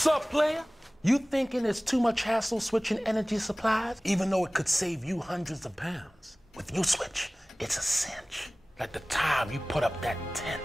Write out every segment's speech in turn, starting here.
Sup, player? You thinking it's too much hassle switching energy supplies, even though it could save you hundreds of pounds? With uSwitch, it's a cinch. Like the time you put up that tent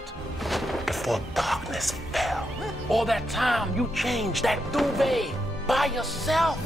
before darkness fell. Or that time you changed that duvet by yourself.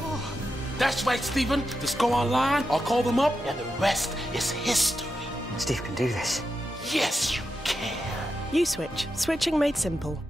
That's right, Steven. Just go online, I'll call them up, and the rest is history. Steve can do this. Yes, you can. uSwitch. Switching made simple.